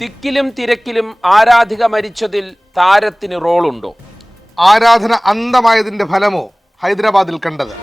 തിക്കിലും തിരക്കിലും ആരാധിക മരിച്ചതിൽ താരത്തിന് റോളുണ്ടോ? ആരാധന അന്തമായതിന്റെ ഫലമോ ഹൈദരാബാദിൽ കണ്ടത്?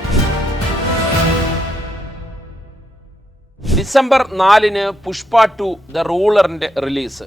ഡിസംബർ നാലിന് പുഷ്പ ടു ദ റൂളറിന്റെ റിലീസ്.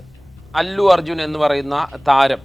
അല്ലു അർജുൻ എന്ന് പറയുന്ന താരം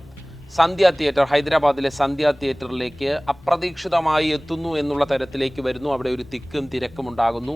സന്ധ്യ തിയേറ്റർ ഹൈദരാബാദിലെ സന്ധ്യ തിയേറ്ററിലേക്ക് അപ്രതീക്ഷിതമായി എത്തുന്നു എന്നുള്ള തരത്തിലേക്ക് വരുന്നു. അവിടെ ഒരു തിക്കും തിരക്കും ഉണ്ടാകുന്നു.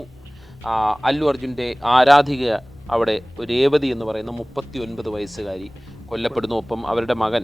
അല്ലു അർജുന്റെ ആരാധിക അവിടെ രേവതി എന്ന് പറയുന്ന മുപ്പത്തി ഒൻപത് വയസ്സുകാരി കൊല്ലപ്പെടുന്നു. ഒപ്പം അവരുടെ മകൻ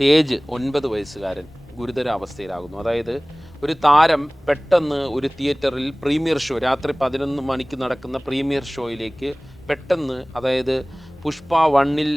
തേജ് ഒൻപത് വയസ്സുകാരൻ ഗുരുതരാവസ്ഥയിലാകുന്നു. അതായത് ഒരു താരം പെട്ടെന്ന് ഒരു തിയേറ്ററിൽ പ്രീമിയർ ഷോ രാത്രി പതിനൊന്ന് മണിക്ക് നടക്കുന്ന പ്രീമിയർ ഷോയിലേക്ക് പെട്ടെന്ന് അതായത് പുഷ്പ വണ്ണിൽ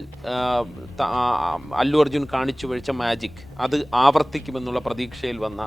അല്ലു അർജുൻ കാണിച്ചു വഴിച്ച മാജിക് അത് ആവർത്തിക്കുമെന്നുള്ള പ്രതീക്ഷയിൽ വന്ന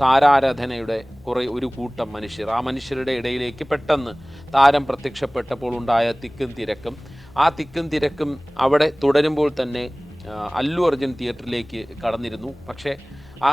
താരാരാധനയുടെ കുറേ ഒരു കൂട്ടം മനുഷ്യർ. ആ മനുഷ്യരുടെ ഇടയിലേക്ക് പെട്ടെന്ന് താരം പ്രത്യക്ഷപ്പെട്ടപ്പോൾ ഉണ്ടായ തിക്കും തിരക്കും. ആ തിക്കും തിരക്കും അവിടെ തുടരുമ്പോൾ തന്നെ അല്ലു അർജുൻ തിയേറ്ററിലേക്ക് കടന്നിരുന്നു. പക്ഷേ ആ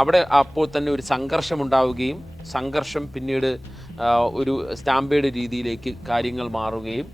അവിടെ അപ്പോൾ തന്നെ ഒരു സംഘർഷം ഉണ്ടാവുകയും സംഘർഷം പിന്നീട് ഒരു സ്റ്റാമ്പേഡ് രീതിയിലേക്ക് കാര്യങ്ങൾ മാറുകയും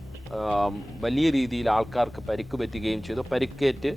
വലിയ രീതിയിൽ ആൾക്കാർക്ക് പരിക്ക് പറ്റുകയും ചെയ്തു. പരിക്കേറ്റ്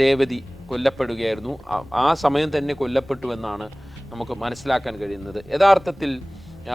രേവതി കൊല്ലപ്പെടുകയായിരുന്നു. ആ- സമയം തന്നെ കൊല്ലപ്പെട്ടു എന്നാണ് നമുക്ക് മനസ്സിലാക്കാൻ കഴിയുന്നത്. യഥാർത്ഥത്തിൽ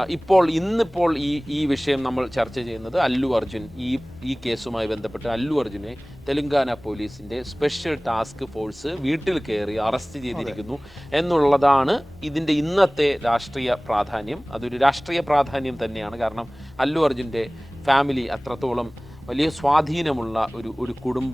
ഇപ്പോൾ ഇന്നിപ്പോൾ ഈ ഈ വിഷയം നമ്മൾ ചർച്ച ചെയ്യുന്നത് അല്ലു അർജുൻ ഈ ഈ കേസുമായി ബന്ധപ്പെട്ട് അല്ലു അർജുനെ തെലങ്കാന പോലീസിന്റെ സ്പെഷ്യൽ ടാസ്ക് ഫോഴ്സ് വീട്ടിൽ കയറി അറസ്റ്റ് ചെയ്തിരിക്കുന്നു എന്നുള്ളതാണ് ഇതിന്റെ ഇന്നത്തെ രാഷ്ട്രീയ പ്രാധാന്യം. അതൊരു രാഷ്ട്രീയ പ്രാധാന്യം തന്നെയാണ്. കാരണം അല്ലു അർജുന്റെ ഫാമിലി അത്രത്തോളം വലിയ സ്വാധീനമുള്ള ഒരു ഒരു കുടുംബ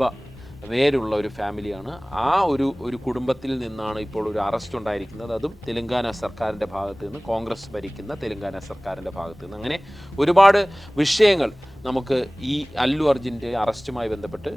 വേരുള്ള ഒരു ഫാമിലിയാണ്. ആ ഒരു ഒരു കുടുംബത്തിൽ നിന്നാണ് ഇപ്പോൾ ഒരു അറസ്റ്റ് ഉണ്ടായിരിക്കുന്നത്. അതും തെലങ്കാന സർക്കാരിന്റെ ഭാഗത്ത് നിന്ന് കോൺഗ്രസ് ഭരിക്കുന്ന തെലങ്കാന സർക്കാരിന്റെ ഭാഗത്ത് നിന്ന്. അങ്ങനെ ഒരുപാട് വിഷയങ്ങൾ നമുക്ക് ഈ അല്ലു അർജുന്റെ അറസ്റ്റുമായി ബന്ധപ്പെട്ട്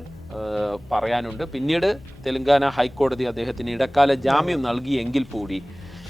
പറയാനുണ്ട്. പിന്നീട് തെലങ്കാന ഹൈക്കോടതി അദ്ദേഹത്തിന് ഇടക്കാല ജാമ്യം നൽകിയെങ്കിൽ കൂടി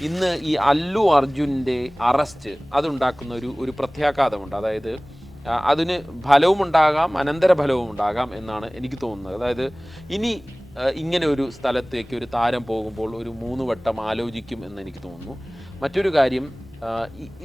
ഇന്ന് ഈ അല്ലു അർജുന്റെ അറസ്റ്റ് അതുണ്ടാക്കുന്ന ഒരു ഒരു പ്രത്യാഘാതമുണ്ട്. അതായത് അതിന് ഫലവും ഉണ്ടാകാം അനന്തര ഫലവും ഉണ്ടാകാം എന്നാണ് എനിക്ക് തോന്നുന്നത്. അതായത് ഇനി ഇങ്ങനെ ഒരു സ്ഥലത്തേക്ക് ഒരു താരം പോകുമ്പോൾ ഒരു മൂന്ന് വട്ടം ആലോചിക്കും എന്ന് എനിക്ക് തോന്നുന്നു. മറ്റൊരു കാര്യം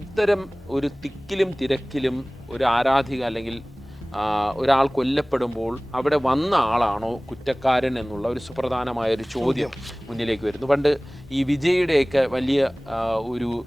ഇത്തരം ഒരു തിക്കിലും തിരക്കിലും ഒരു ആരാധിക അല്ലെങ്കിൽ ഒരാൾ കൊല്ലപ്പെടുമ്പോൾ അവിടെ വന്ന ആളാണോ കുറ്റക്കാരൻ എന്നുള്ള ഒരു സുപ്രധാനമായ ഒരു ചോദ്യം. മുന്നിലേക്ക് വരുന്നു. പണ്ട് ഈ വിജയുടെയൊക്കെ വലിയ ഒരു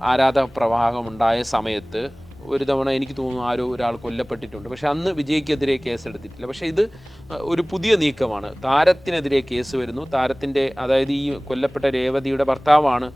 ആരാധ പ്രവാഹം ഉണ്ടായ സമയത്ത് ഒരു തവണ എനിക്ക് തോന്നുന്നു ആരോ ഒരാൾ കൊല്ലപ്പെട്ടിട്ടുണ്ട്. പക്ഷെ അന്ന് വിജയ്ക്കെതിരെ കേസെടുത്തിട്ടില്ല. പക്ഷേ ഇത് ഒരു പുതിയ നീക്കമാണ്. താരത്തിനെതിരെ കേസ് വരുന്നു. താരത്തിന്റെ അതായത് ഈ കൊല്ലപ്പെട്ട രേവതിയുടെ ഭർത്താവാണ്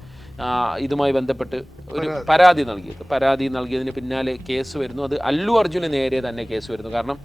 ഇതുമായി ബന്ധപ്പെട്ട് ഒരു പരാതി നൽകിയത്. പരാതി നൽകിയതിന് പിന്നാലെ കേസ് വരുന്നു. അത് അല്ലു അർജുന് നേരെ തന്നെ കേസ് വരുന്നു. കാരണം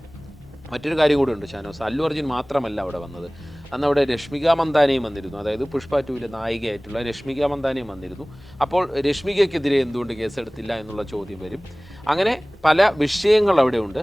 മറ്റൊരു കാര്യം കൂടി ഉണ്ട് ഷാനോസ് അല്ലു അർജുൻ മാത്രമല്ല അവിടെ വന്നത്. അന്ന് അവിടെ രശ്മിക മന്ദാനയും വന്നിരുന്നു. അതായത് പുഷ്പ ടൂവിലെ നായികയായിട്ടുള്ള രശ്മിക മന്ദാനയും വന്നിരുന്നു. അപ്പോൾ രശ്മികയ്ക്കെതിരെ എന്തുകൊണ്ട് കേസെടുത്തില്ല എന്നുള്ള ചോദ്യം വരും. അങ്ങനെ പല വിഷയങ്ങൾ അവിടെ ഉണ്ട്.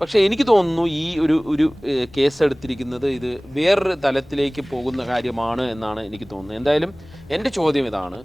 പക്ഷേ എനിക്ക് തോന്നുന്നു ഈ ഒരു ഒരു ഏഹ്, കേസെടുത്തിരിക്കുന്നത് ഇത് വേറൊരു തലത്തിലേക്ക് പോകുന്ന കാര്യമാണ് എന്നാണ് എനിക്ക് തോന്നുന്നത്. എന്തായാലും എന്റെ ചോദ്യം ഇതാണ്.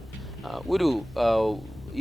ഒരു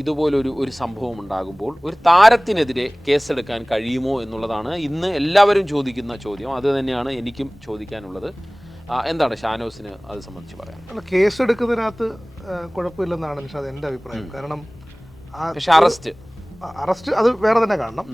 ഇതുപോലൊരു ഒരു സംഭവം ഉണ്ടാകുമ്പോൾ ഒരു താരത്തിനെതിരെ കേസെടുക്കാൻ കഴിയുമോ എന്നുള്ളതാണ് ഇന്ന് എല്ലാവരും ചോദിക്കുന്ന ചോദ്യം. അത് തന്നെയാണ് എനിക്കും ചോദിക്കാനുള്ളത്. എന്താണ് ഷാനോസിന് അത് സംബന്ധിച്ച് പറയാം അല്ല കേസെടുക്കുന്നതിനകത്ത് കുഴപ്പമില്ലെന്നാണ് നിഷാദ് എന്റെ അഭിപ്രായം. കാരണം പക്ഷെ അറസ്റ്റ്. അറസ്റ്റ് അത് വേറെ തന്നെ കാണണം.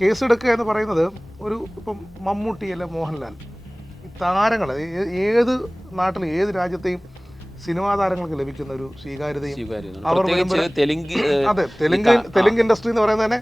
കേസെടുക്കുക എന്ന് പറയുന്നത് ഒരു ഇപ്പം മമ്മൂട്ടി അല്ലെ മോഹൻലാൽ താരങ്ങൾ ഏത് നാട്ടിൽ ഏത് രാജ്യത്തെയും സിനിമാ താരങ്ങൾക്ക് ലഭിക്കുന്ന ഒരു സ്വീകാര്യതയും അവർ തെലുങ്ക് അതെ തെലുങ്ക് തെലുങ്ക് ഇൻഡസ്ട്രി എന്ന് പറയുന്നത് തന്നെ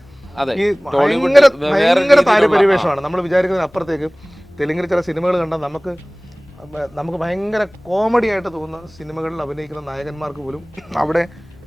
ഈ ഭയങ്കര ഭയങ്കര താരപരിവേഷമാണ്. നമ്മൾ വിചാരിക്കുന്നതിന് അപ്പുറത്തേക്ക് തെലുങ്കിൽ ചില സിനിമകൾ കണ്ടാൽ നമുക്ക് നമുക്ക് ഭയങ്കര കോമഡി ആയിട്ട് തോന്നുന്ന സിനിമകളിൽ അഭിനയിക്കുന്ന നായകന്മാർക്ക് പോലും അവിടെ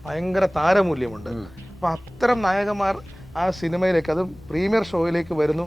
ഭയങ്കര താരമൂല്യമുണ്ട്. അപ്പം അത്തരം നായകന്മാർ ആ സിനിമയിലേക്ക് അത് പ്രീമിയർ ഷോയിലേക്ക് വരുന്നു.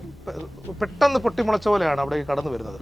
പെട്ടെന്ന് പൊട്ടിമുളച്ച പോലെയാണ് അവിടെ കടന്നു വരുന്നത്.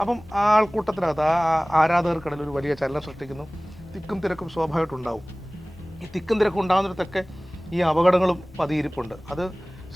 അപ്പം ആ ആൾക്കൂട്ടത്തിനകത്ത് ആ ആ ആരാധകർക്കിടയിൽ ഒരു വലിയ ചലനം സൃഷ്ടിക്കുന്നു. തിക്കും തിരക്കും സ്വാഭാവികമായിട്ടുണ്ടാവും ഈ തിക്കും തിരക്കും ഉണ്ടാകുന്നിടത്തൊക്കെ ഈ അപകടങ്ങളും പതിയിരിപ്പുണ്ട്. അത്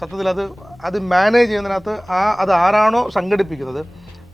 സത്യത്തിൽ അത് അത് മാനേജ് ചെയ്യുന്നതിനകത്ത് ആ അത് ആരാണോ സംഘടിപ്പിക്കുന്നത്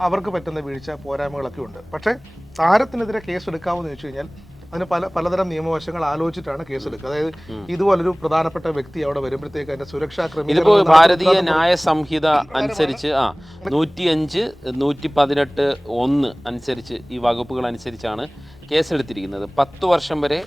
അവർക്ക് പറ്റുന്ന വീഴ്ച പോരായ്മകളൊക്കെ ഉണ്ട്. പക്ഷേ താരത്തിനെതിരെ കേസ് എടുക്കാമെന്ന് ചോദിച്ചു കഴിഞ്ഞാൽ അതിന് പല പലതരം നിയമവശങ്ങൾ ആലോചിച്ചിട്ടാണ് കേസെടുക്കുക. അതായത് ഇതുപോലൊരു പ്രധാനപ്പെട്ട വ്യക്തി അവിടെ വരുമ്പോഴത്തേക്ക് അതിന്റെ സുരക്ഷാ ഇതിപ്പോ ക്രമീകരണം ഭാരതീയ ന്യായ സംഹിത അനുസരിച്ച് ആ നൂറ്റിയഞ്ച് നൂറ്റി പതിനെട്ട് ഒന്ന് അനുസരിച്ച് ഈ വകുപ്പുകൾ അനുസരിച്ചാണ് കേസെടുത്തിരിക്കുന്നത്. പത്ത് വർഷം വരെ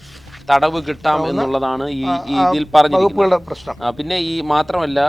തടവ് കിട്ടാം എന്നുള്ളതാണ് ഈ ഇതിൽ പറഞ്ഞിരിക്കുന്നത്. വകുപ്പുകളുടെ പ്രശ്നം. പിന്നെ ഈ മാത്രമല്ല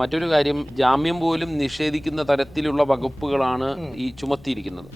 മറ്റൊരു കാര്യം ജാമ്യം പോലും നിഷേധിക്കുന്ന തരത്തിലുള്ള വകുപ്പുകളാണ് ഈ ചുമത്തിയിരിക്കുന്നത്.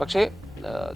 പക്ഷേ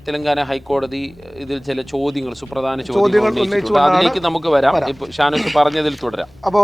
തെലങ്കാന ഹൈക്കോടതി ഇതിൽ ചില ചോദ്യങ്ങൾ സുപ്രധാന ചോദ്യങ്ങൾ ഉന്നയിച്ചിട്ടുണ്ട്. അതിലേക്ക് നമുക്ക് വരാം. ഇപ്പൊ ഷാനസ് പറഞ്ഞതിൽ തുടരാം. അപ്പോ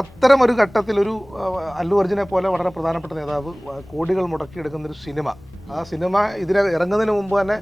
അത്തരം ഒരു ഘട്ടത്തിൽ ഒരു അല്ലു അർജുനെ പോലെ വളരെ പ്രധാനപ്പെട്ട നേതാവ് കോടികൾ മുടക്കിയെടുക്കുന്ന ഒരു സിനിമ. ആ സിനിമ ഇതിനെ ഇറങ്ങുന്നതിന് മുമ്പ് തന്നെ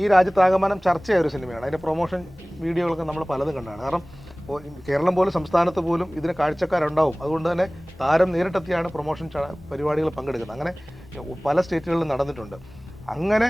ഈ രാജ്യത്താകമാനം ചർച്ചയായ ഒരു സിനിമയാണ്. അതിന്റെ പ്രൊമോഷൻ വീഡിയോകളൊക്കെ നമ്മൾ പലതും കണ്ടാണ്. കാരണം കേരളം പോലും സംസ്ഥാനത്ത് പോലും ഇതിന് കാഴ്ചക്കാരുണ്ടാവും. അതുകൊണ്ട് തന്നെ താരം നേരിട്ടെത്തിയാണ് പ്രൊമോഷൻ പരിപാടികൾ പങ്കെടുക്കുന്നത്. അങ്ങനെ പല സ്റ്റേറ്റുകളിലും നടന്നിട്ടുണ്ട്. അങ്ങനെ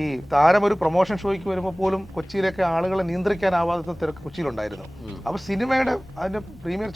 ഈ താരം ഒരു പ്രൊമോഷൻ ഷോയ്ക്ക് വരുമ്പോൾ പോലും കൊച്ചിയിലൊക്കെ ആളുകളെ നിയന്ത്രിക്കാനാവാത്ത തിരക്ക് കൊച്ചിയിലുണ്ടായിരുന്നു. അപ്പോൾ സിനിമയുടെ അതിന്റെ പ്രീമിയർ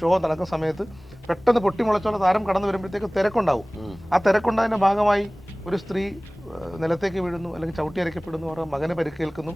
ഷോ നടക്കുന്ന സമയത്ത് പെട്ടെന്ന് പൊട്ടിമുളച്ചോളം താരം കടന്നു വരുമ്പോഴത്തേക്ക് തിരക്കുണ്ടാവും. ആ തിരക്കുണ്ടായതിന്റെ ഭാഗമായി ഒരു സ്ത്രീ നിലത്തേക്ക് വീഴുന്നു അല്ലെങ്കിൽ ചവിട്ടി അരയ്ക്കപ്പെടുന്നു അവരുടെ മകനെ പരിക്കേൽക്കുന്നു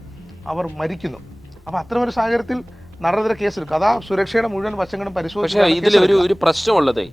അവർ മരിക്കുന്നു. അപ്പോൾ അത്തരമൊരു സാഹചര്യത്തിൽ നടനെതിരെ കേസെടുക്കും അതാ സുരക്ഷയുടെ മുഴുവൻ വശങ്ങളും പരിശോധിച്ചു പക്ഷേ ഇതിൽ ഒരു ഒരു പ്രശ്നമുള്ളത്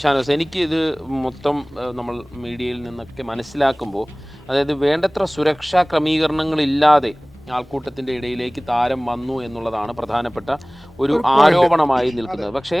ഷാനോസ് എനിക്ക് ഇത് മൊത്തം നമ്മൾ മീഡിയയിൽ നിന്നൊക്കെ മനസ്സിലാക്കുമ്പോൾ അതായത് വേണ്ടത്ര സുരക്ഷാ ക്രമീകരണങ്ങളില്ലാതെ ആൾക്കൂട്ടത്തിന്റെ ഇടയിലേക്ക് താരം വന്നു എന്നുള്ളതാണ് പ്രധാനപ്പെട്ട ഒരു ആരോപണമായി നിൽക്കുന്നത്. പക്ഷേ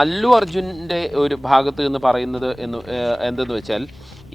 അല്ലു അർജുന്റെ ഒരു ഭാഗത്ത് നിന്ന് പറയുന്നത് എന്ന് എന്തെന്ന് വെച്ചാൽ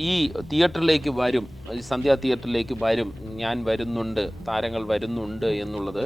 ഈ തിയേറ്ററിലേക്ക് വരും സന്ധ്യ തിയേറ്ററിലേക്ക് വരും ഞാൻ വരുന്നുണ്ട് താരങ്ങൾ വരുന്നുണ്ട് എന്നുള്ളത്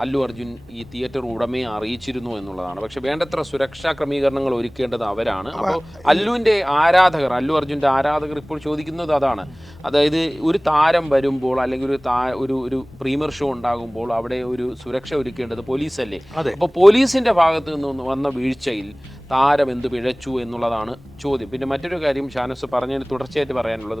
അല്ലു അർജുൻ ഈ തിയേറ്റർ ഉടമയെ അറിയിച്ചിരുന്നു എന്നുള്ളതാണ്. പക്ഷെ വേണ്ടത്ര സുരക്ഷാ ക്രമീകരണങ്ങൾ ഒരുക്കേണ്ടത് അവരാണ്. അപ്പോൾ അല്ലുവിന്റെ ആരാധകർ അല്ലു അർജുന്റെ ആരാധകർ ഇപ്പോൾ ചോദിക്കുന്നത് അതാണ്. അതായത് ഒരു താരം വരുമ്പോൾ അല്ലെങ്കിൽ ഒരു താ ഒരു ഒരു പ്രീമിയർ ഷോ ഉണ്ടാകുമ്പോൾ അവിടെ ഒരു സുരക്ഷ ഒരുക്കേണ്ടത് പോലീസല്ലേ. അപ്പോൾ പോലീസിന്റെ ഭാഗത്ത് നിന്ന് വന്ന വീഴ്ചയിൽ താരം എന്ത് പിഴച്ചു എന്നുള്ളതാണ് ചോദ്യം. പിന്നെ മറ്റൊരു കാര്യം ഷാനസ് പറഞ്ഞതിന് തുടർച്ചയായിട്ട് പറയാനുള്ളത്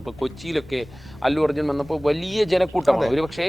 ഇപ്പോൾ കൊച്ചിയിലൊക്കെ അല്ലു അർജുൻ വന്നപ്പോൾ വലിയ ജനക്കൂട്ടമാണ്. ഒരു പക്ഷേ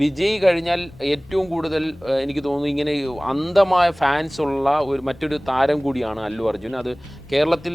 വിജയ് കഴിഞ്ഞാൽ ഏറ്റവും കൂടുതൽ എനിക്ക് തോന്നുന്നു ഇങ്ങനെ അന്ധമായ ഫാൻസ് ഉള്ള ഒരു മറ്റൊരു താരം കൂടിയാണ് അല്ലു അർജുൻ. അത് കേരളത്തിൽ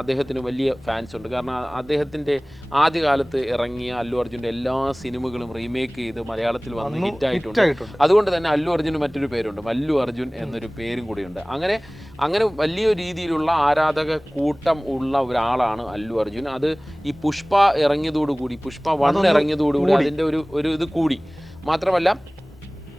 അദ്ദേഹത്തിന് വലിയ ഫാൻസ് ഉണ്ട്. കാരണം അദ്ദേഹത്തിന്റെ ആദ്യകാലത്ത് ഇറങ്ങിയ അല്ലു അർജുന്റെ എല്ലാ സിനിമകളും റീമേക്ക് ചെയ്ത് മലയാളത്തിൽ വന്ന് ഹിറ്റായിട്ടുണ്ട്. ഹിറ്റായിട്ടുണ്ട്. അതുകൊണ്ട് തന്നെ അല്ലു അർജുന് മറ്റൊരു പേരുണ്ട്. മല്ലു അർജുൻ എന്നൊരു പേരും കൂടിയുണ്ട്. അങ്ങനെ അങ്ങനെ വലിയ രീതിയിലുള്ള ആരാധക കൂട്ടം ഉള്ള ഒരാളാണ് അല്ലു അർജുൻ. അത് ഈ പുഷ്പ ഇറങ്ങിയതോടുകൂടി പുഷ്പ വൺ ഇറങ്ങിയതോടുകൂടി അതിന്റെ ഒരു ഒരു ഇത് കൂടി. മാത്രമല്ല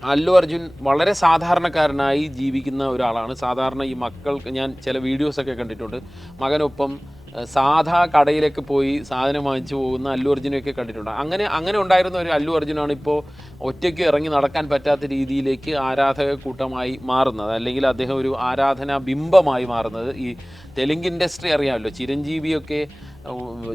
അല്ലു അർജുൻ വളരെ സാധാരണക്കാരനായി ജീവിക്കുന്ന ഒരാളാണ്. സാധാരണ ഈ മക്കൾക്ക് ഞാൻ ചില വീഡിയോസൊക്കെ കണ്ടിട്ടുണ്ട്. മകനൊപ്പം സാധാ കടയിലേക്ക് പോയി സാധനം വാങ്ങിച്ചു പോകുന്ന അല്ലു അർജുനൊക്കെ കണ്ടിട്ടുണ്ട്. അങ്ങനെ അങ്ങനെ ഉണ്ടായിരുന്ന ഒരു അല്ലു അർജുനാണ് ഇപ്പോൾ ഒറ്റയ്ക്ക് ഇറങ്ങി നടക്കാൻ പറ്റാത്ത രീതിയിലേക്ക് ആരാധക കൂട്ടമായി മാറുന്നത്. അല്ലെങ്കിൽ അദ്ദേഹം ഒരു ആരാധനാ ബിംബമായി മാറുന്നത്. ഈ തെലുങ്ക് ഇൻഡസ്ട്രി അറിയാമല്ലോ. ചിരഞ്ജീവിയൊക്കെ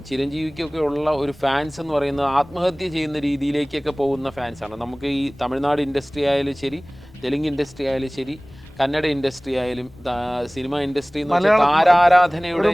ചിരഞ്ജീവിക്കൊക്കെ ഉള്ള ഒരു ഫാൻസ് എന്ന് പറയുന്നത് ആത്മഹത്യ ചെയ്യുന്ന രീതിയിലേക്കൊക്കെ പോകുന്ന ഫാൻസാണ്. നമുക്ക് ഈ തമിഴ്നാട് ഇൻഡസ്ട്രി ആയാലും ശരി തെലുങ്ക് ഇൻഡസ്ട്രി ആയാലും ശരി കന്നഡ ഇൻഡസ്ട്രി ആയാലും സിനിമ ഇൻഡസ്ട്രി താരാരാധനയുടെ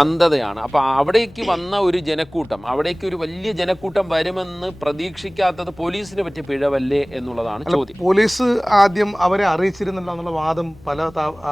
അന്ധതയാണ്. അപ്പൊ അവിടേക്ക് വന്ന ഒരു ജനക്കൂട്ടം അവിടേക്ക് ഒരു വലിയ ജനക്കൂട്ടം വരുമെന്ന് പ്രതീക്ഷിക്കാത്തത് പോലീസിനെ പറ്റിയ പിഴവല്ലേ എന്നുള്ളതാണ് ചോദ്യം. പോലീസ് ആദ്യം അവരെ അറിയിച്ചിരുന്നില്ല എന്നുള്ള വാദം പല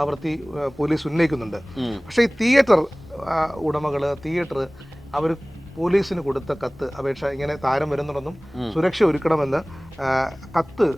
ആവർത്തി പോലീസ് ഉന്നയിക്കുന്നുണ്ട്. പക്ഷേ ഈ തിയേറ്റർ ഉടമകൾ തിയേറ്റർ അവർ പോലീസിന് കൊടുത്ത കത്ത് അപേക്ഷ ഇങ്ങനെ താരം വരുന്നുണ്ടെന്നും സുരക്ഷ ഒരുക്കണമെന്ന് കത്ത്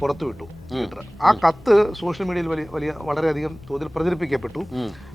പുറത്തുവിട്ടു. ട്വിറ്റർ ആ കത്ത് സോഷ്യൽ മീഡിയയിൽ വലിയ വലിയ വളരെയധികം തോതിൽ പ്രചരിപ്പിക്കപ്പെട്ടു.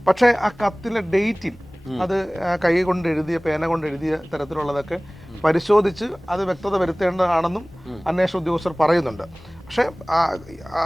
പക്ഷേ ആ കത്തിലെ ഡേറ്റിൽ അത് കൈ കൊണ്ട് എഴുതിയ പേന കൊണ്ട് എഴുതിയ തരത്തിലുള്ളതൊക്കെ പരിശോധിച്ച് അത് വ്യക്തത വരുത്തേണ്ടതാണെന്നും അന്വേഷണ ഉദ്യോഗസ്ഥർ പറയുന്നുണ്ട്. പക്ഷേ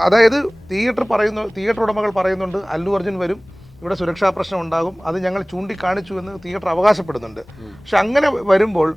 അതായത് തിയേറ്റർ പറയുന്നു തിയേറ്റർ ഉടമകൾ പറയുന്നുണ്ട് അല്ലു അർജുൻ വരും ഇവിടെ സുരക്ഷാ പ്രശ്നം ഉണ്ടാകും. അത് ഞങ്ങൾ ചൂണ്ടിക്കാണിച്ചു എന്ന് തിയേറ്റർ അവകാശപ്പെടുന്നുണ്ട്. പക്ഷെ അങ്ങനെ വരുമ്പോൾ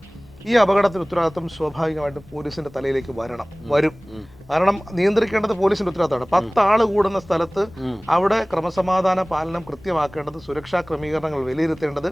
ഈ അപകടത്തിന് ഉത്തരവാദിത്വം സ്വാഭാവികമായിട്ടും പോലീസിന്റെ തലയിലേക്ക് വരണം. വരും. കാരണം നിയന്ത്രിക്കേണ്ടത് പോലീസിന്റെ ഉത്തരവാദിത്തമാണ്. പത്ത് ആൾ കൂടുന്ന സ്ഥലത്ത് അവിടെ ക്രമസമാധാന പാലനം കൃത്യമാക്കേണ്ടത് സുരക്ഷാ ക്രമീകരണങ്ങൾ വിലയിരുത്തേണ്ടത്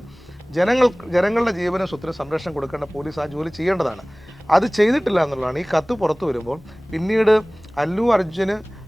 ജനങ്ങൾ ജനങ്ങളുടെ ജീവനും സ്വത്തിനും സംരക്ഷണം കൊടുക്കേണ്ട പോലീസ് ആ ജോലി ചെയ്യേണ്ടതാണ്. അത് ചെയ്തിട്ടില്ല എന്നുള്ളതാണ്. ഈ കത്ത് പുറത്തു വരുമ്പോൾ പിന്നീട് അല്ലു അർജുന്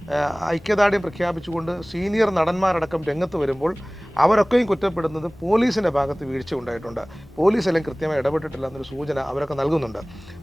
ഐക്യദാർഢ്യം പ്രഖ്യാപിച്ചുകൊണ്ട് സീനിയർ നടന്മാരടക്കം രംഗത്ത് വരുമ്പോൾ അവരൊക്കെയും കുറ്റപ്പെടുന്നത് പോലീസിന്റെ ഭാഗത്ത് വീഴ്ച ഉണ്ടായിട്ടുണ്ട്. പോലീസ് എല്ലാം കൃത്യമായി ഇടപെട്ടിട്ടില്ല എന്നൊരു സൂചന അവരൊക്കെ നൽകുന്നുണ്ട്.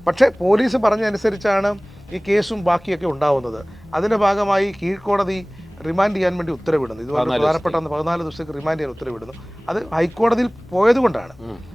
പക്ഷേ പോലീസ് പറഞ്ഞതനുസരിച്ചാണ് ഈ കേസും ബാക്കിയൊക്കെ ഉണ്ടാവുന്നത്. അതിന്റെ ഭാഗമായി കീഴ്ക്കോടതി റിമാൻഡ് ചെയ്യാൻ വേണ്ടി ഉത്തരവിടുന്നു. ഇത് വളരെ പ്രധാനപ്പെട്ട പതിനാല് ദിവസത്തേക്ക് റിമാൻഡ് ചെയ്യാൻ ഉത്തരവിടുന്നു. അത് ഹൈക്കോടതിയിൽ പോയത് കൊണ്ടാണ്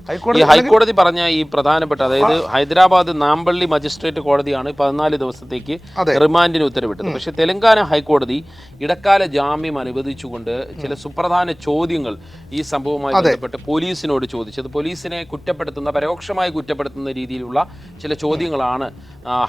ഹൈക്കോടതി ഹൈക്കോടതി പറഞ്ഞ ഈ പ്രധാനപ്പെട്ട അതായത് ഹൈദരാബാദ് നാമ്പള്ളി മജിസ്ട്രേറ്റ് കോടതിയാണ് പതിനാല് ദിവസത്തേക്ക്. റിമാൻഡിന് ഉത്തരവിട്ടത്. പക്ഷെ തെലങ്കാന ഹൈക്കോടതി ഇടക്കാല ജാമ്യം അനുവദിച്ചുകൊണ്ട് ചില സുപ്രധാന ചോദ്യങ്ങൾ ഈ സംഭവവുമായി ബന്ധപ്പെട്ട് പോലീസിനോട് ചോദിച്ചത്. പോലീസിനെ കുറ്റപ്പെടുത്തുന്ന പരോക്ഷമായി കുറ്റപ്പെടുത്തുന്ന രീതിയിലുള്ള ചില ചോദ്യങ്ങളാണ്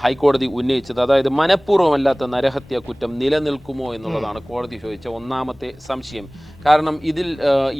ഹൈക്കോടതി ഉന്നയിച്ചത്. അതായത് മനഃപൂർവമല്ലാത്ത നരഹത്യ കുറ്റം നിലനിൽക്കുമോ എന്നുള്ളതാണ് കോടതി ചോദിച്ച ഒന്നാമത്തെ സംശയം. കാരണം ഇതിൽ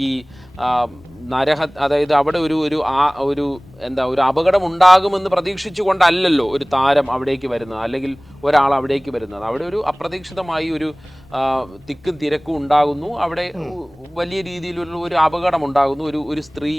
ഈ നരഹ അതായത് അവിടെ ഒരു ഒരു ആ ഒരു എന്താ ഒരു അപകടം ഉണ്ടാകുമെന്ന് പ്രതീക്ഷിച്ചുകൊണ്ടല്ലല്ലോ ഒരു താരം അവിടേക്ക് വരുന്നത്. അല്ലെങ്കിൽ ഒരാൾ അവിടേക്ക് വരുന്നത്. അവിടെ ഒരു അപ്രതീക്ഷിതമായി ഒരു തിക്കും തിരക്കും ഉണ്ടാകുന്നു. അവിടെ വലിയ രീതിയിലുള്ള ഒരു അപകടം ഉണ്ടാകുന്നു ഒരു ഒരു സ്ത്രീ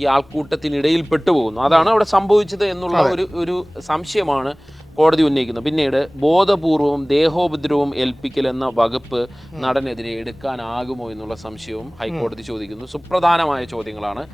ഈ ആൾക്കൂട്ടത്തിനിടയിൽ പെട്ടുപോകുന്നു അതാണ് അവിടെ സംഭവിച്ചത് എന്നുള്ള ഒരു ഒരു സംശയമാണ്. കോടതി ഉന്നയിക്കുന്നു. പിന്നീട് ബോധപൂർവവും ദേഹോപദ്രവവും ഏൽപ്പിക്കൽ എന്ന വകുപ്പ് നടനെതിരെ എടുക്കാനാകുമോ എന്നുള്ള സംശയവും ഹൈക്കോടതി ചോദിക്കുന്നു. സുപ്രധാനമായ ചോദ്യങ്ങളാണ്.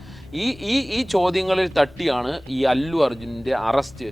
ഈ ഈ ഈ ചോദ്യങ്ങളിൽ തട്ടിയാണ് ഈ അല്ലു അർജുനന്റെ അറസ്റ്റ്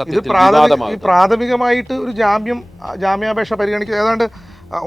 സത്യത്തിൽ പ്രാഥമികമായിട്ട് ഒരു ജാമ്യം ജാമ്യാപേക്ഷ പരിഗണിക്കുക ഏതാണ്ട്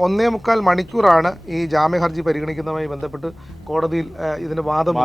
ഒന്നേ മുക്കാൽ മണിക്കൂറാണ് ഈ ജാമ്യ ഹർജി പരിഗണിക്കുന്നതുമായി ബന്ധപ്പെട്ട് കോടതിയിൽ ഇതിന് വാദം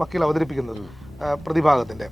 വക്കീൽ അവതരിപ്പിക്കുന്നത്. പ്രതിഭാഗത്തിന്റെ.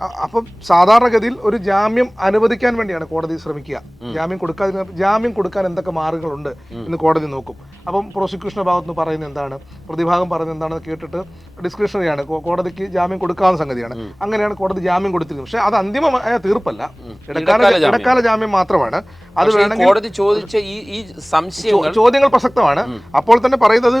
അപ്പം സാധാരണഗതിയിൽ ഒരു ജാമ്യം അനുവദിക്കാൻ വേണ്ടിയാണ് കോടതി ശ്രമിക്കുക. ജാമ്യം കൊടുക്കാതിരുന്ന ജാമ്യം കൊടുക്കാൻ എന്തൊക്കെ മാർഗങ്ങളുണ്ട് എന്ന് കോടതി നോക്കും. അപ്പം പ്രോസിക്യൂഷന്റെ ഭാഗത്ത് നിന്ന് പറയുന്നത് എന്താണ്? പ്രതിഭാഗം പറയുന്നത് എന്താണെന്ന് കേട്ടിട്ട് ഡിസ്ക്രിപ്ഷണറിയാണ് കോടതിക്ക് ജാമ്യം കൊടുക്കാവുന്ന സംഗതിയാണ്. അങ്ങനെയാണ് കോടതി ജാമ്യം കൊടുത്തിരുന്നത് പക്ഷേ അത് അന്തിമമായ തീർപ്പല്ല. ഇടക്കാല ഇടക്കാല ജാമ്യം. മാത്രമാണ്. അത് വേണമെങ്കിൽ കോടതി ചോദിച്ച ഈ ഈ സംശയങ്ങൾ ചോദ്യങ്ങൾ പ്രസക്തമാണ്. അപ്പോൾ തന്നെ പറയുന്നത്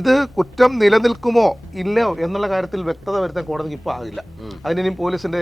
ഇത് കുറ്റം നിലനിൽക്കുമോ ഇല്ലയോ എന്നുള്ള കാര്യത്തിൽ വ്യക്തത വരുത്താൻ കോടതിക്ക് ഇപ്പോൾ ആകില്ല. അതിനിയും പോലീസിന്റെ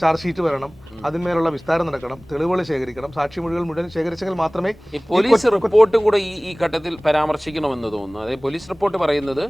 ചാർജ് ഷീറ്റ് വരണം. അതിന്മേലുള്ള വിസ്താരം നടക്കണം. തെളിവുകൾ ശേഖരിക്കണം. സാക്ഷിമൊഴികൾ മുഴുവൻ ശേഖരിച്ചെങ്കിൽ മാത്രമേ പോലീസ് റിപ്പോർട്ടും കൂടെ ഈ ഈ ഘട്ടത്തിൽ പരാമർശിക്കണമെന്ന് തോന്നുന്നു. അതായത് പോലീസ് റിപ്പോർട്ട് പറയുന്നത്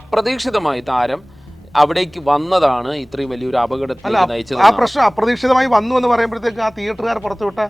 അപ്രതീക്ഷിതമായി താരം അവിടേക്ക് വന്നതാണ് ഇത്രയും വലിയൊരു അപകടത്തിലേക്ക് നയിച്ചത് ആ പ്രശ്നം അപ്രതീക്ഷിതമായി വന്നു എന്ന് പറയുമ്പോഴത്തേക്ക് ആ തിയേറ്ററുകാർ പുറത്തുവിട്ട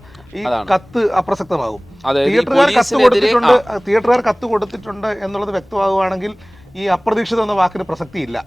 ഈ കത്ത് അപ്രസക്തമാകും. തിയേറ്ററുകാർ കത്ത് കൊടുത്തിട്ടുണ്ട് തിയേറ്ററുകാർ കത്ത് കൊടുത്തിട്ടുണ്ട് എന്നുള്ളത് വ്യക്തമാകുവാണെങ്കിൽ ഈ അപ്രതീക്ഷിതം എന്ന വാക്കിന് പ്രസക്തിയില്ല.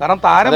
കാരണം താരം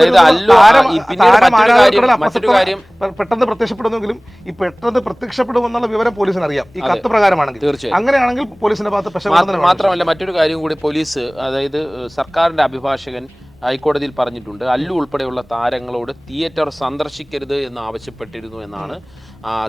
പെട്ടെന്ന് പ്രത്യക്ഷപ്പെടുന്നെങ്കിലും ഈ പെട്ടെന്ന് പ്രത്യക്ഷപ്പെടുമെന്നുള്ള വിവരം പോലീസിന് അറിയാം ഈ കത്ത് പ്രകാരമാണെങ്കിൽ. അങ്ങനെയാണെങ്കിൽ പോലീസിന്റെ ഭാഗത്ത് മാത്ര- മാത്രമല്ല മറ്റൊരു കാര്യം കൂടി പോലീസ് അതായത് സർക്കാരിന്റെ അഭിഭാഷകൻ ഹൈക്കോടതിയിൽ പറഞ്ഞിട്ടുണ്ട് അല്ലു ഉൾപ്പെടെയുള്ള താരങ്ങളോട് തിയേറ്റർ സന്ദർശിക്കരുത് എന്ന് ആവശ്യപ്പെട്ടിരുന്നു എന്നാണ്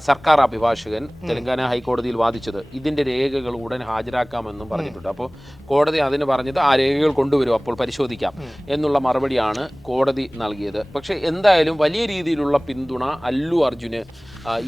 സർക്കാർ അഭിഭാഷകൻ തെലങ്കാന ഹൈക്കോടതിയിൽ വാദിച്ചത് ഇതിന്റെ രേഖകൾ ഉടൻ ഹാജരാക്കാമെന്നും പറഞ്ഞിട്ടുണ്ട്. അപ്പോൾ കോടതി അതിന് പറഞ്ഞത് ആ രേഖകൾ കൊണ്ടുവരും അപ്പോൾ പരിശോധിക്കാം എന്നുള്ള മറുപടിയാണ് കോടതി നൽകിയത്. പക്ഷേ എന്തായാലും വലിയ രീതിയിലുള്ള പിന്തുണ അല്ലു അർജുന്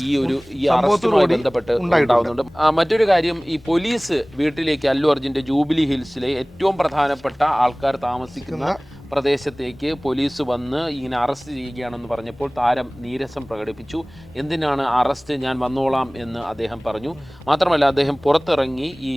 ഈ ഒരു ഈ അറസ്റ്റുമായി ബന്ധപ്പെട്ട് ഉണ്ടാകുന്നുണ്ട് മറ്റൊരു കാര്യം ഈ പോലീസ് വീട്ടിലേക്ക് അല്ലു അർജുന്റെ ജൂബിലി ഹിൽസിലെ ഏറ്റവും പ്രധാനപ്പെട്ട ആൾക്കാർ താമസിക്കുന്ന പ്രദേശത്തേക്ക് പോലീസ് വന്ന് ഇങ്ങനെ അറസ്റ്റ് ചെയ്യുകയാണെന്ന് പറഞ്ഞപ്പോൾ താരം നീരസം പ്രകടിപ്പിച്ചു. എന്തിനാണ് അറസ്റ്റ് ഞാൻ വന്നോളാം എന്ന് അദ്ദേഹം പറഞ്ഞു. മാത്രമല്ല അദ്ദേഹം പുറത്തിറങ്ങി ഈ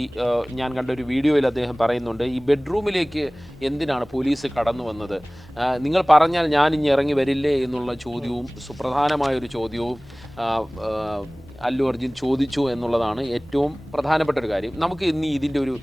ഞാൻ കണ്ട ഒരു വീഡിയോയിൽ അദ്ദേഹം പറയുന്നുണ്ട് ഈ ബെഡ്റൂമിലേക്ക് എന്തിനാണ് പോലീസ് കടന്നു വന്നത്? നിങ്ങൾ പറഞ്ഞാൽ ഞാൻ ഇനി ഇറങ്ങി വരില്ലേ എന്നുള്ള ചോദ്യവും സുപ്രധാനമായ ഒരു ചോദ്യവും അല്ലു അർജുൻ ചോദിച്ചു എന്നുള്ളതാണ് ഏറ്റവും പ്രധാനപ്പെട്ട ഒരു കാര്യം. നമുക്ക് ഇനി ഇതിന്റെ ഒരു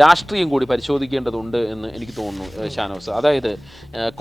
രാഷ്ട്രീയം കൂടി പരിശോധിക്കേണ്ടതുണ്ട് എന്ന് എനിക്ക് തോന്നുന്നു ഷാനോസ് അതായത്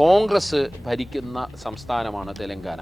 കോൺഗ്രസ് ഭരിക്കുന്ന സംസ്ഥാനമാണ് തെലങ്കാന.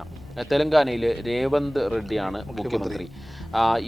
തെലങ്കാനയിൽ രേവന്ത് റെഡ്ഡിയാണ് മുഖ്യമന്ത്രി.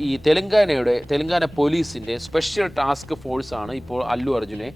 ഈ തെലങ്കാനയുടെ തെലങ്കാന പോലീസിന്റെ സ്പെഷ്യൽ ടാസ്ക് ഫോഴ്സാണ് ഇപ്പോൾ അല്ലു അർജുനെ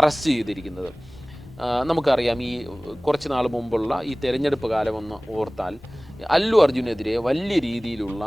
അറസ്റ്റ് ചെയ്തിരിക്കുന്നത്. നമുക്കറിയാം ഈ കുറച്ച് നാൾ മുമ്പുള്ള ഈ തെരഞ്ഞെടുപ്പ് കാലമൊന്ന് ഓർത്താൽ അല്ലു അർജുനെതിരെ വലിയ രീതിയിലുള്ള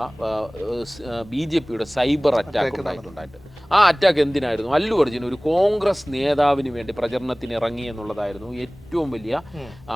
ബി ജെ പിയുടെ സൈബർ അറ്റാക്ക് ഉണ്ടായിട്ടുണ്ടായിട്ട് ആ അറ്റാക്ക് എന്തിനായിരുന്നു? അല്ലു അർജുൻ ഒരു കോൺഗ്രസ് നേതാവിന് വേണ്ടി പ്രചരണത്തിന് ഇറങ്ങി എന്നുള്ളതായിരുന്നു ഏറ്റവും വലിയ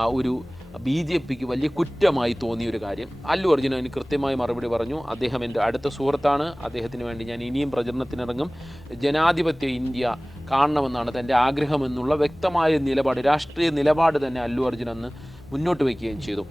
ഒരു ബി ജെ പിക്ക് വലിയ കുറ്റമായി തോന്നിയ ഒരു കാര്യം. അല്ലു അർജുൻ അതിന് കൃത്യമായി മറുപടി പറഞ്ഞു. അദ്ദേഹം എന്റെ അടുത്ത സുഹൃത്താണ്. അദ്ദേഹത്തിന് വേണ്ടി ഞാൻ ഇനിയും പ്രചരണത്തിനിറങ്ങും. ജനാധിപത്യ ഇന്ത്യ കാണണമെന്നാണ് തന്റെ ആഗ്രഹമെന്നുള്ള വ്യക്തമായ നിലപാട് രാഷ്ട്രീയ നിലപാട് തന്നെ അല്ലു അർജുൻ അന്ന് മുന്നോട്ട് വയ്ക്കുകയും ചെയ്തു.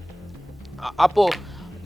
അപ്പോൾ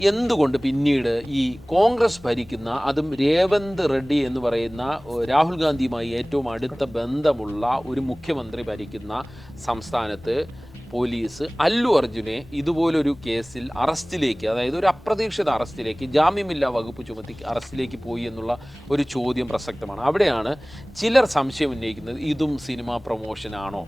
എന്തുകൊണ്ട് പിന്നീട് ഈ കോൺഗ്രസ് ഭരിക്കുന്ന അതും രേവന്ത് റെഡ്ഡി എന്ന് പറയുന്ന രാഹുൽ ഗാന്ധിയുമായി ഏറ്റവും അടുത്ത ബന്ധമുള്ള ഒരു മുഖ്യമന്ത്രി ഭരിക്കുന്ന സംസ്ഥാനത്ത് പോലീസ് അല്ലു അർജുനെ ഇതുപോലൊരു കേസിൽ അറസ്റ്റിലേക്ക് അതായത് ഒരു അപ്രതീക്ഷിത അറസ്റ്റിലേക്ക് ജാമ്യമില്ലാ വകുപ്പ് ചുമത്തി അറസ്റ്റിലേക്ക് പോയി എന്നുള്ള ഒരു ചോദ്യം പ്രസക്തമാണ്. അവിടെയാണ് ചിലർ സംശയം ഉന്നയിക്കുന്നത് ഇതും സിനിമ പ്രൊമോഷനാണോ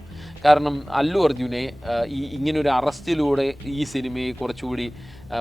കാരണം അല്ലു അർജുനെ ഈ ഇങ്ങനൊരു അറസ്റ്റിലൂടെ ഈ സിനിമയെ കുറച്ചുകൂടി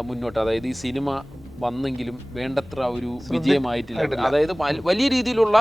മുന്നോട്ട്. അതായത് ഈ സിനിമ വന്നെങ്കിലും വേണ്ടത്ര ഒരു വിജയമായിട്ടില്ല. അതായത് വലിയ രീതിയിലുള്ള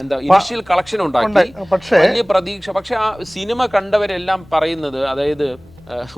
എന്താ ഇനിഷ്യൽ കളക്ഷൻ ഉണ്ടാക്കി. പക്ഷേ വലിയ പ്രതീക്ഷ. പക്ഷെ ആ സിനിമ കണ്ടവരെല്ലാം പറയുന്നത് അതായത്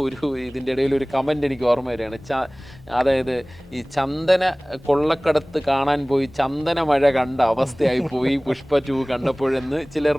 ഒരു ഇതിന്റെ ഇടയിൽ ഒരു കമന്റ് എനിക്ക് ഓർമ്മ വരികയാണ്. ച- അതായത് ഈ ചന്ദന കൊള്ളക്കടത്ത് കാണാൻ പോയി ചന്ദന മഴ കണ്ട അവസ്ഥയായി പോയി പുഷ്പ ടു കണ്ടപ്പോഴെന്ന് ചിലർ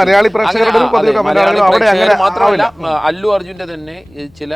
മലയാളി മാത്രമല്ല അല്ലു അർജുന്റെ തന്നെ ചില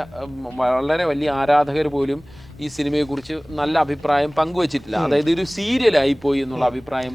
വളരെ വലിയ ആരാധകർ പോലും ഈ സിനിമയെ കുറിച്ച് നല്ല അഭിപ്രായം പങ്കുവച്ചിട്ടില്ല. അതായത് ഒരു സീരിയലായി പോയി എന്നുള്ള അഭിപ്രായം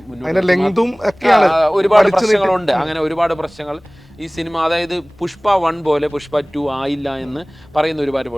ഒരുപാട് പ്രശ്നങ്ങളുണ്ട്. അങ്ങനെ ഒരുപാട് പ്രശ്നങ്ങൾ. ഈ സിനിമ അതായത് പുഷ്പ വൺ പോലെ പുഷ്പ ടു ആയില്ല എന്ന് പറയുന്ന ഒരുപാട്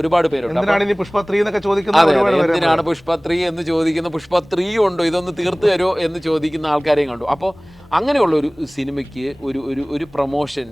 ഒരുപാട് പേരുണ്ട്. പുഷ്പ ത്രീ എന്നൊക്കെ ചോദിക്കുന്നത് എന്തിനാണ് പുഷ്പ ത്രീ എന്ന് ചോദിക്കുന്ന പുഷ്പ ത്രീ ഉണ്ടോ? ഇതൊന്ന് തീർത്തു തരുമോ എന്ന് ചോദിക്കുന്ന ആൾക്കാരെയും കണ്ടു. അപ്പോൾ അങ്ങനെയുള്ള ഒരു സിനിമയ്ക്ക് ഒരു ഒരു പ്രൊമോഷൻ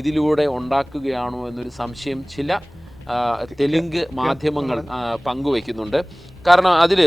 ഇതിലൂടെ ഉണ്ടാക്കുകയാണോ എന്നൊരു സംശയം ചില തെലുങ്ക് മാധ്യമങ്ങൾ പങ്കുവയ്ക്കുന്നുണ്ട്. കാരണം അതിൽ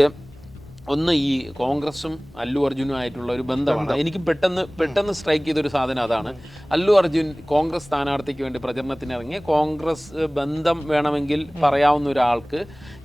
ഒന്ന് ഈ കോൺഗ്രസും അല്ലു അർജുനും ആയിട്ടുള്ള ഒരു ബന്ധമാണ്. എനിക്ക് പെട്ടെന്ന് പെട്ടെന്ന് സ്ട്രൈക്ക് ചെയ്തൊരു സാധനം അതാണ്. അല്ലു അർജുൻ കോൺഗ്രസ് സ്ഥാനാർത്ഥിക്ക് വേണ്ടി പ്രചരണത്തിന് ഇറങ്ങി കോൺഗ്രസ് ബന്ധം വേണമെങ്കിൽ പറയാവുന്ന ഒരാൾക്ക്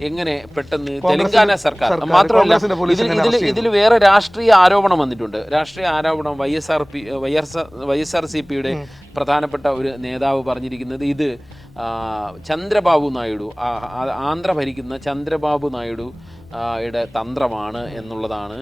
എങ്ങനെ പെട്ടെന്ന് തെലങ്കാന സർക്കാർ മാത്രമല്ല ഇതിൽ ഇതിൽ വേറെ രാഷ്ട്രീയ ആരോപണം വന്നിട്ടുണ്ട്. രാഷ്ട്രീയ ആരോപണം Y S R P Y S Y S R C പിയുടെ പ്രധാനപ്പെട്ട ഒരു നേതാവ് പറഞ്ഞിരിക്കുന്നത് ഇത് ചന്ദ്രബാബു നായിഡു ആന്ധ്ര ഭരിക്കുന്ന ചന്ദ്രബാബു നായിഡു യുടെ തന്ത്രമാണ് എന്നുള്ളതാണ്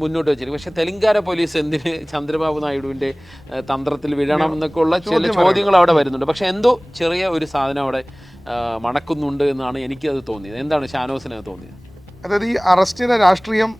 മുന്നോട്ട് വെച്ചിരിക്കുന്നത്. പക്ഷേ തെലങ്കാന പോലീസ് എന്തിന് ചന്ദ്രബാബു നായിഡുവിന്റെ തന്ത്രത്തിൽ വീഴണം എന്നൊക്കെ ഉള്ള ചില ചോദ്യങ്ങൾ അവിടെ വരുന്നുണ്ട്. പക്ഷേ എന്തോ ചെറിയ ഒരു സാധനം അവിടെ മണക്കുന്നുണ്ട് എന്നാണ് എനിക്കത് തോന്നിയത്. എന്താണ് ഷാനോസിന് അത് തോന്നിയത്? അതായത് ഈ അറസ്റ്റിന്റെ രാഷ്ട്രീയം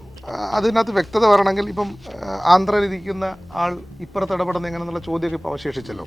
അതിനകത്ത് വ്യക്തത വരണമെങ്കിൽ ഇപ്പം ആന്ധ്രയിൽ ആന്ധ്രയിലിരിക്കുന്ന ആൾ ഇപ്പുറത്ത് ഇടപെടുന്ന എങ്ങനെയെന്നുള്ള ചോദ്യമൊക്കെ ഇപ്പോൾ അവശേഷിച്ചല്ലോ.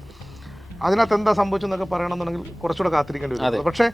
അതിനകത്ത് എന്താ സംഭവിച്ചെന്നൊക്കെ പറയണമെന്നുണ്ടെങ്കിൽ കുറച്ചുകൂടെ കാത്തിരിക്കേണ്ടി വരും. പക്ഷേ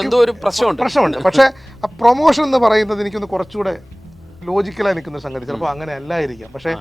എന്തോ ഒരു പ്രശ്നമുണ്ട്. പ്രശ്നമുണ്ട്. പക്ഷേ പ്രൊമോഷൻ എന്ന് പറയുന്നത് എനിക്കൊന്ന് കുറച്ചുകൂടെ ലോജിക്കലായി നിൽക്കുന്ന സംഗതി. ചിലപ്പോൾ അങ്ങനെ അല്ലായിരിക്കാം. പക്ഷേ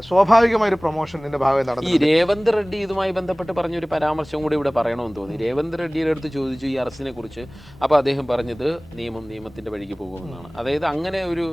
സ്വാഭാവികമായ ഒരു പ്രൊമോഷന്റെ ഭാഗമായി നടന്നു ഈ രേവന്ത് റെഡ്ഡി ഇതുമായി ബന്ധപ്പെട്ട് പറഞ്ഞൊരു പരാമർശം കൂടി ഇവിടെ പറയണമെന്ന് തോന്നി. രേവന്ത് റെഡ്ഡിയുടെ അടുത്ത് ചോദിച്ചു ഈ അറസ്റ്റിനെ കുറിച്ച്. അപ്പോൾ അദ്ദേഹം പറഞ്ഞത് നിയമം നിയമത്തിന്റെ വഴിക്ക് പോകുമെന്നാണ്. അതായത് അങ്ങനെ ഒരു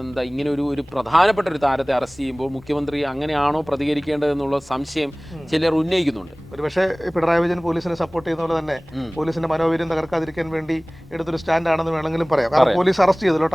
എന്താ ഇങ്ങനെ ഒരു ഒരു പ്രധാനപ്പെട്ട ഒരു താരത്തെ അറസ്റ്റ് ചെയ്യുമ്പോൾ മുഖ്യമന്ത്രി അങ്ങനെയാണോ പ്രതികരിക്കേണ്ടതെന്നുള്ള സംശയം ചിലർ ഉന്നയിക്കുന്നുണ്ട്. ഒരു പക്ഷേ പിണറായി വിജയൻ പോലീസിനെ സപ്പോർട്ട് ചെയ്യുന്ന പോലെ തന്നെ പോലീസിന്റെ മനോവീര്യം തകർക്കാതിരിക്കാൻ വേണ്ടി എടുത്തൊരു സ്റ്റാൻഡ് ആണെന്ന് വേണമെങ്കിലും പറയാം. കാരണം പോലീസ് അറസ്റ്റ് ചെയ്തല്ലോ.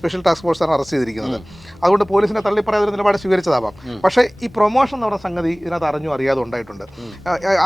സ്പെഷ്യൽ ടാസ്ക് ഫോഴ്സ് ആണ് അറസ്റ്റ് ചെയ്തിരിക്കുന്നത്. അതുകൊണ്ട് പോലീസിനെ തള്ളി പറയാതൊരു നിലപാട് സ്വീകരിച്ചതാവാം. പക്ഷേ ഈ പ്രൊമോഷൻ എന്ന് പറഞ്ഞ സംഗതി ഇതിനകത്ത് അറിഞ്ഞു അറിയാതെ ഉണ്ടായിട്ടുണ്ട്.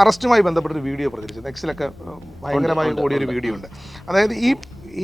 അറസ്റ്റുമായി ബന്ധപ്പെട്ടൊരു വീഡിയോ പ്രചരിച്ചു നെക്സിലൊക്കെ ഭയങ്കരമായി ഓടിയൊരു വീഡിയോ ഉണ്ട്. അതായത് ഈ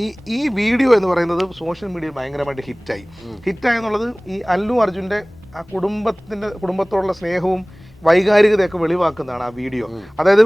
ഈ ഈ വീഡിയോ എന്ന് പറയുന്നത് സോഷ്യൽ മീഡിയ ഭയങ്കരമായിട്ട് ഹിറ്റായി. ഹിറ്റായി എന്നുള്ളത് ഈ അല്ലു അർജുന്റെ ആ കുടുംബത്തിന്റെ കുടുംബത്തോടുള്ള സ്നേഹവും വൈകാരികതയൊക്കെ വെളിവാക്കുന്നതാണ് ആ വീഡിയോ. അതായത്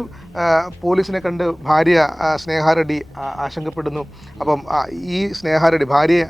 പോലീസിനെ കണ്ട് ഭാര്യ സ്നേഹാരടി ആശങ്കപ്പെടുന്നു. അപ്പം ഈ സ്നേഹാരടി ഭാര്യയെ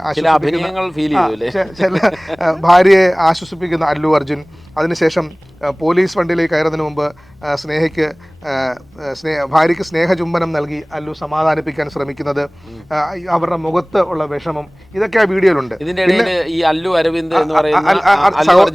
ചില ഭാര്യയെ ആശ്വസിപ്പിക്കുന്ന അല്ലു അർജുൻ. അതിനുശേഷം പോലീസ് വണ്ടിയിലേക്ക് കയറുന്നതിന് മുമ്പ് സ്നേഹയ്ക്ക് സ്നേഹ ഭാര്യയ്ക്ക് സ്നേഹചുംബനം നൽകി അല്ലു സമാധാനിപ്പിക്കാൻ ശ്രമിക്കുന്നത് അവരുടെ മുഖത്ത് ഉള്ള വിഷമം ഇതൊക്കെ ആ വീഡിയോയിലുണ്ട്. ഈ അല്ലു അരവിന്ദ് എന്ന് പറയുന്ന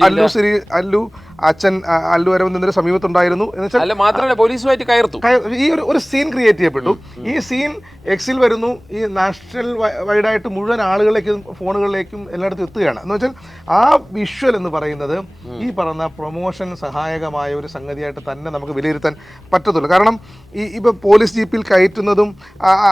അല്ലു ശ്രീ അല്ലു അച്ഛൻ അല്ലു അരവിന്ദന്റെ സമീപത്തുണ്ടായിരുന്നു എന്ന് വെച്ചാൽ അല്ല മാത്രമല്ല പോലീസുമായിട്ട് കയർത്തു. ഈ ഒരു ഒരു സീൻ ക്രിയേറ്റ് ചെയ്യപ്പെട്ടു. ഈ സീൻ എക്സിൽ വരുന്നു ഈ നാഷണൽ വൈഡായിട്ട് മുഴുവൻ ആളുകളിലേക്കും ഫോണുകളിലേക്കും എല്ലായിടത്തും എത്തുകയാണ്. എന്ന് വെച്ചാൽ ആ വിഷ്വൽ എന്ന് പറയുന്നത് ഈ പറഞ്ഞ പ്രൊമോഷൻ സഹായകമായ ഒരു സംഗതിയായിട്ട് തന്നെ നമുക്ക് വിലയിരുത്താൻ പറ്റത്തുള്ളൂ. കാരണം ഈ ഇപ്പോൾ പോലീസ് ജീപ്പിൽ കയറ്റുന്നതും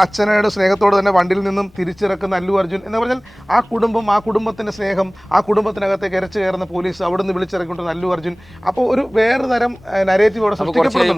അച്ഛനയുടെ സ്നേഹത്തോടെ തന്നെ വണ്ടിയിൽ നിന്നും തിരിച്ചിറക്കുന്ന അല്ലു അർജുൻ എന്ന് പറഞ്ഞാൽ ആ കുടുംബം ആ കുടുംബത്തിന്റെ സ്നേഹം ആ കുടുംബത്തിനകത്തേക്ക് ഇരച്ചു കയറുന്ന പോലീസ് അവിടുന്ന് വിളിച്ചിറക്കൊണ്ടിരുന്ന അല്ലു അർജുൻ. അപ്പോൾ ഒരു വേറെ തരം നരേറ്റീവ് അവിടെ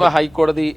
ഹൈക്കോടതി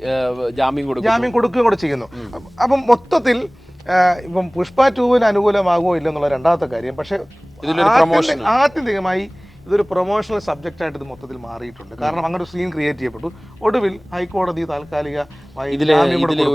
ജാമ്യം കൊടുക്കും. ജാമ്യം കൊടുക്കുകയും കൂടെ ചെയ്യുന്നു. അപ്പ- മൊത്തത്തിൽ ഇപ്പം പുഷ്പ ടൂവിന് അനുകൂലമാകുമോ ഇല്ലെന്നുള്ള രണ്ടാമത്തെ കാര്യം. പക്ഷേ. ആത്യന്തികമായി ഇതൊരു പ്രൊമോഷണൽ സബ്ജക്റ്റ് ആയിട്ട് ഇത് മൊത്തത്തിൽ മാറിയിട്ടുണ്ട്. കാരണം അങ്ങനെ ഒരു സീൻ ക്രിയേറ്റ് ചെയ്യപ്പെട്ടു. ഒടുവിൽ ഹൈക്കോടതി താൽക്കാലിക ഇതിൽ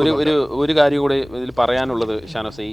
ഒരു ഒരു ഒരു കാര്യം കൂടെ ഇതിൽ പറയാനുള്ളത് ഷാനോസി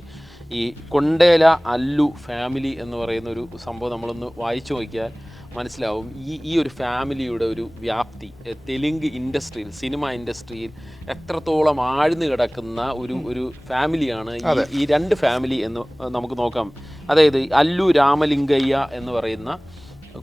ഈ കൊണ്ടേല അല്ലു ഫാമിലി എന്ന് പറയുന്ന ഒരു സംഭവം നമ്മളൊന്ന് വായിച്ചു നോക്കിയാൽ മനസ്സിലാവും. ഈ ഈ ഒരു ഫാമിലിയുടെ ഒരു വ്യാപ്തി തെലുങ്ക് ഇൻഡസ്ട്രിയിൽ സിനിമ ഇൻഡസ്ട്രിയിൽ എത്രത്തോളം ആഴ്ന്നു കിടക്കുന്ന ഒരു ഒരു ഫാമിലിയാണ് ഈ രണ്ട് ഫാമിലി എന്ന് നമുക്ക് നോക്കാം. അതായത് അല്ലു രാമലിംഗയ്യ എന്ന് പറയുന്ന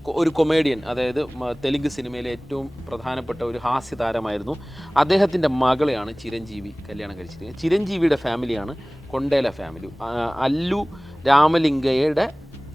ഒരു കൊമേഡിയൻ അതായത് തെലുങ്ക് സിനിമയിലെ ഏറ്റവും പ്രധാനപ്പെട്ട ഒരു ഹാസ്യ താരമായിരുന്നു. അദ്ദേഹത്തിന്റെ മകളെയാണ് ചിരഞ്ജീവി കല്യാണം കഴിച്ചിരിക്കുന്നത്. ചിരഞ്ജീവിയുടെ ഫാമിലിയാണ് കൊണ്ടേല ഫാമിലി അല്ലു രാമലിംഗയുടെ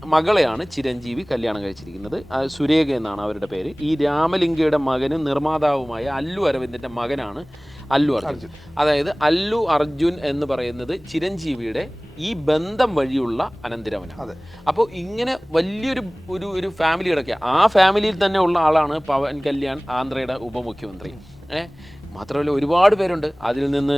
മകളെയാണ് ചിരഞ്ജീവി കല്യാണം കഴിച്ചിരിക്കുന്നത്. സുരേഖ എന്നാണ് അവരുടെ പേര്. ഈ രാമലിംഗയുടെ മകനും നിർമ്മാതാവുമായ അല്ലു അരവിന്ദന്റെ മകനാണ് അല്ലു അർജുൻ. അതായത് അല്ലു അർജുൻ എന്ന് പറയുന്നത് ചിരഞ്ജീവിയുടെ ഈ ബന്ധം വഴിയുള്ള അനന്തരവനാണ്. അപ്പോൾ ഇങ്ങനെ വലിയൊരു ഒരു ഒരു ഫാമിലി കിടക്കുക ആ ഫാമിലിയിൽ തന്നെ ഉള്ള ആളാണ് പവൻ കല്യാൺ ആന്ധ്രയുടെ ഉപമുഖ്യമന്ത്രി. ഏഹ് മാത്രമല്ല ഒരുപാട് പേരുണ്ട്. അതിൽ നിന്ന്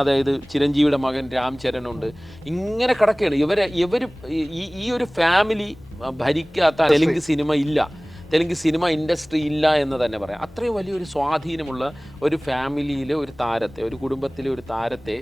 അതായത് ചിരഞ്ജീവിയുടെ മകൻ രാം ചരണുണ്ട് ഇങ്ങനെ കിടക്കുകയാണ് ഇവരെ ഇവർ ഈ ഈ ഒരു ഫാമിലി ഭരിക്കാത്ത തെലുങ്ക് സിനിമ ഇല്ല. തെലുങ്ക് സിനിമ ഇൻഡസ്ട്രി ഇല്ല എന്ന് തന്നെ പറയാം. അത്രയും വലിയൊരു സ്വാധീനമുള്ള ഒരു ഫാമിലിയിലെ ഒരു താരത്തെ ഒരു കുടുംബത്തിലെ ഒരു താരത്തെ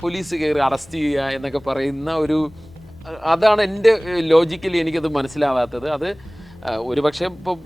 പോലീസ് കയറി അറസ്റ്റ് ചെയ്യുക എന്നൊക്കെ പറയുന്ന ഒരു അതാണ് എന്റെ ലോജിക്കലി എനിക്കത് മനസ്സിലാവാത്തത്. അത് ഒരു പക്ഷേ ഇപ്പോൾ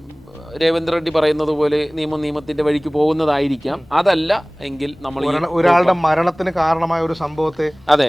രേവന്ത് റെഡ്ഡി പറയുന്നത് പോലെ നിയമം നിയമത്തിന്റെ വഴിക്ക് പോകുന്നതായിരിക്കാം. അതല്ല എങ്കിൽ നമ്മൾ ഒരാളുടെ മരണത്തിന് കാരണമായ ഒരു സംഭവത്തെ അതെ.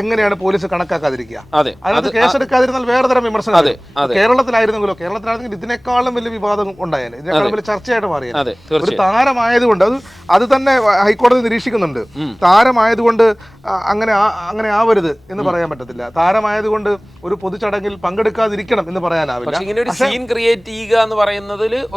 എങ്ങനെയാണ് പോലീസ് കണക്കാക്കാതിരിക്കുക? അതെ. അതിനകത്ത് കേസെടുക്കാതിരുന്നാൽ വേറെ തരം വിമർശനം അതെ, കേരളത്തിലായിരുന്നെങ്കിലോ കേരളത്തിലായിരുന്നെങ്കിൽ ഇതിനേക്കാളും വലിയ വിവാദം ഉണ്ടായാലും ഇതിനേക്കാളും വലിയ ചർച്ചയായിട്ട് മാറിയത് ഒരു താരമായതുകൊണ്ട് അത് അത് തന്നെ ഹൈക്കോടതി നിരീക്ഷിക്കുന്നുണ്ട്. താരമായതുകൊണ്ട് അങ്ങനെ അങ്ങനെ ആവരുത് എന്ന് പറയാൻ പറ്റത്തില്ല. താരമായതുകൊണ്ട് ഒരു പൊതുചടങ്ങിൽ പങ്കെടുക്കാതിരിക്കണം എന്ന് പറയാനാവില്ല. ഇങ്ങനെ ഒരു സീൻ ക്രിയേറ്റ് ചെയ്യുക എന്ന്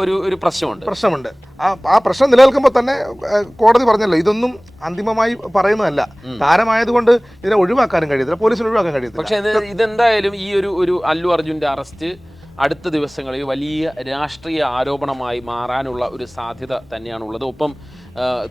ഒരു ഒരു പ്രശ്നമുണ്ട്. പ്രശ്നമുണ്ട്. ആ ആ പ്രശ്നം നിലനിൽക്കുമ്പോൾ തന്നെ കോടതി പറഞ്ഞല്ലോ ഇതൊന്നും അന്തിമമായി പറയുന്നതല്ല. താരമായതുകൊണ്ട് ഇതിനെ ഒഴിവാക്കാനും കഴിയത്തില്ല പോലീസിന് ഒഴിവാക്കാൻ കഴിയത്തില്ല. പക്ഷേ ഇത് ഇതെന്തായാലും ഈ ഒരു ഒരു അല്ലു അർജുന്റെ അറസ്റ്റ് അടുത്ത ദിവസങ്ങളിൽ വലിയ രാഷ്ട്രീയ ആരോപണമായി മാറാനുള്ള ഒരു സാധ്യത തന്നെയാണുള്ളത്. ഒപ്പം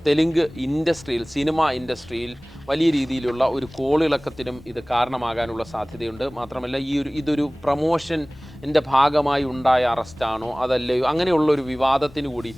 തെലുങ്ക് ഇൻഡസ്ട്രിയിൽ സിനിമ ഇൻഡസ്ട്രിയിൽ വലിയ രീതിയിലുള്ള ഒരു കോളിളക്കത്തിനും ഇത് കാരണമാകാനുള്ള സാധ്യതയുണ്ട്. മാത്രമല്ല ഈ ഒരു ഇതൊരു പ്രമോഷന്റെ ഭാഗമായി ഉണ്ടായ അറസ്റ്റാണോ അതല്ലയോ അങ്ങനെയുള്ള ഒരു വിവാദത്തിന് കൂടി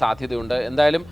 സാധ്യതയുണ്ട്. എന്തായാലും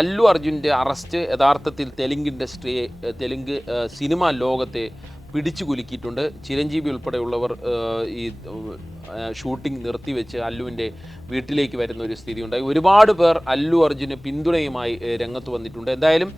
അല്ലു അർജുന്റെ അറസ്റ്റ് യഥാർത്ഥത്തിൽ തെലുങ്ക് ഇൻഡസ്ട്രിയെ തെലുങ്ക് സിനിമ സിനിമാ ലോകത്തെ പിടിച്ചു കുലുക്കിയിട്ടുണ്ട്. ചിരഞ്ജീവി ഉൾപ്പെടെയുള്ളവർ ഈ ഷൂട്ടിംഗ് നിർത്തിവെച്ച് അല്ലുവിന്റെ വീട്ടിലേക്ക് വരുന്ന ഒരു സ്ഥിതി ഉണ്ടായി ഒരുപാട് പേർ അല്ലു അർജുന് പിന്തുണയുമായി രംഗത്ത് വന്നിട്ടുണ്ട്. എന്തായാലും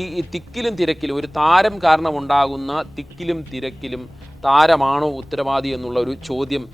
ഈ തിക്കിലും തിരക്കിലും ഒരു താരം കാരണമുണ്ടാകുന്ന തിക്കിലും തിരക്കിലും താരമാണോ ഉത്തരവാദി എന്നുള്ള ഒരു ചോദ്യം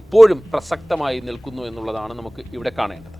ഇപ്പോഴും പ്രസക്തമായി നിൽക്കുന്നു എന്നുള്ളതാണ് നമുക്ക് ഇവിടെ കാണേണ്ടത്.